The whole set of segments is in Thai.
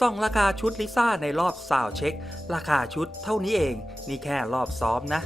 ส่องราคาชุดลิซ่าในรอบซาวเช็ค ราคาชุดเท่านี้เอง นี่แค่รอบซ้อมนะ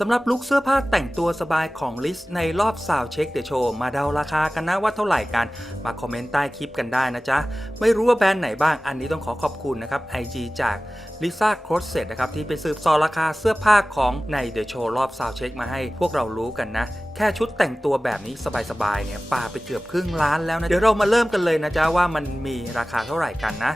สำหรับลุคเสื้อผ้าแต่งตัวสบายของลิสในรอบซาวเช็คเด e s โชว์มาเดาราคากันนะว่าเท่าไหร่กัน มาคอมเมนต์ใต้คลิปกันได้นะจ๊ะ ไม่รู้ว่าแบรนด์ไหนบ้างอันนี้ต้องขอขอบคุณนะครับ IG จากลิซ่าโครสเซตนะครับ ที่ไปสืบสอราคาเสื้อผ้าของในเด e s โชว์รอบซาวเช็คมาให้พวกเรารู้กันนะ แค่ชุดแต่งตัวแบบนี้สบายๆเนี่ยปาไปเกือบครึ่งล้านแล้วนะเดี๋ยวเรามาเริ่มกันเลยนะจ๊ะว่ามันมีราคาเท่าไหร่กันนะ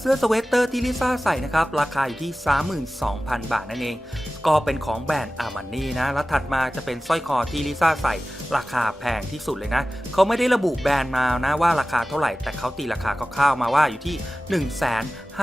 เสื้อสเวตเตอร์ที่ลิซ่าใส่นะครับ ราคาอยู่ที่ 32,000 บาทนั่นเอง ก็เป็นของแบรนด์อาร์มานี่นะ แล้วถัดมาจะเป็นสร้อยคอที่ลิซ่าใส่ ราคาแพงที่สุดเลยนะ เขาไม่ได้ระบุแบรนด์มานะว่าราคาเท่าไหร่ แต่เขาตีราคาคร่าวๆมาว่าอยู่ที่ 1 5 3 0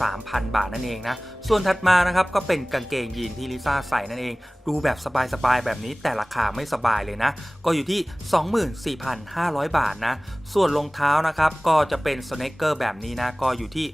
0 0 บาทนั่นเองนะ ส่วนถัดมานะครับก็เป็นกางเกงยีนที่ลิซ่าใส่นั่นเอง ดูแบบสบายๆแบบนี้แต่ราคาไม่สบายเลยนะ ก็อยู่ที่ 24,500 บาทนะ ส่วนรองเท้านะครับก็จะเป็นสเนคเกอร์แบบนี้นะ ก็อยู่ที่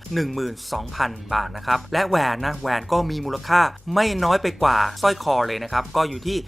12,000 บาทนะครับ และแหวนนะแหวนก็มีมูลค่าไม่น้อยไปกว่าสร้อยคอเลยนะครับ ก็อยู่ที่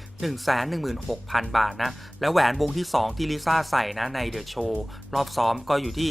116,000 บาทนะ และแหวนวงที่ 2 ที่ลิซ่าใส่นะในเดอะโชว์รอบซ้อมก็อยู่ที่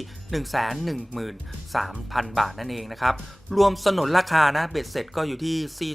113,000 บาทนั่นเองนะครับ รวมสนนราคานะเบ็ดเสร็จก็อยู่ที่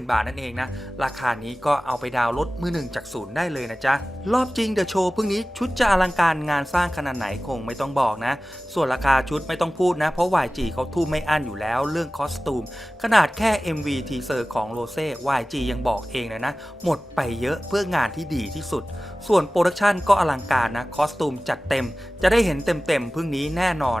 450,000 บาทนั่นเองนะ ราคานี้ก็เอาไปดาวน์รถมือหนึ่งจากศูนย์ได้เลยนะจ๊ะ รอบจริงเดอะโชว์พึ่งนี้ชุดจะอลังการงานสร้างขนาดไหนคงไม่ต้องบอกนะ ส่วนราคาชุดไม่ต้องพูดนะเพราะ YG เขาทุ่มไม่อั้นอยู่แล้วเรื่องคอสตูม ขนาดแค่ MV ทีเซอร์ของโรเซ่ YG ยังบอกเองเลยนะ หมดไปเยอะเพื่องานที่ดีที่สุด ส่วนโปรดักชันก็อลังการนะ คอสตูมจัดเต็ม จะได้เห็นเต็มๆพึ่งนี้แน่นอน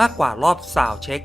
มากกว่ารอบซาวเช็ค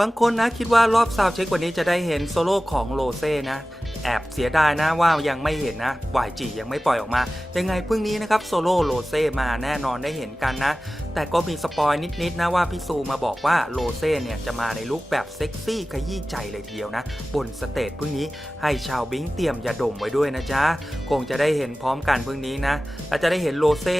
บางคนนะคิดว่ารอบซาวเช็ควันนี้จะได้เห็นโซโล่ของโรเซ่นะ แอบเสียดายนะว่ายังไม่เห็นนะ YG ยังไม่ปล่อยออกมา ยังไงพรุ่งนี้นะครับโซโล่โรเซ่มาแน่นอนได้เห็นกันนะ แต่ก็มีสปอยนิดๆนะว่าพี่ซูมาบอกว่าโรเซ่เนี่ยจะมาในลุคแบบเซ็กซี่ขยี้ใจเลยทีเดียวนะ บนสเตจพรุ่งนี้ให้ชาวบิงเตรียมยาดมไว้ด้วยนะจ๊ะ คงจะได้เห็นพร้อมกันพรุ่งนี้นะและจะได้เห็นโรเซ่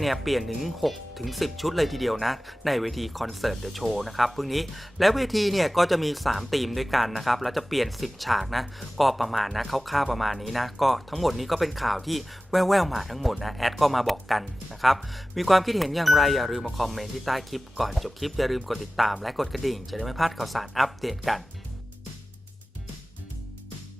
เนี่ยเปลี่ยนถึง 6ถึง 10 ชุดเลยทีเดียวนะ ในเวทีคอนเสิร์ตเดอะโชว์นะครับพรุ่งนี้ และเวทีเนี่ยก็จะมี 3 ธีมด้วยกันนะครับ แล้วจะเปลี่ยน 10 ฉากนะ ก็ประมาณนะคร่าวๆประมาณนี้นะ ก็ทั้งหมดนี้ก็เป็นข่าวที่แว่วๆมาทั้งหมดนะ แอดก็มาบอกกันนะครับ มีความคิดเห็นอย่างไรอย่าลืมมาคอมเมนต์ที่ใต้คลิปก่อนจบคลิปอย่าลืมกดติดตามและกดกระดิ่ง จะได้ไม่พลาดข่าวสารอัปเดตกัน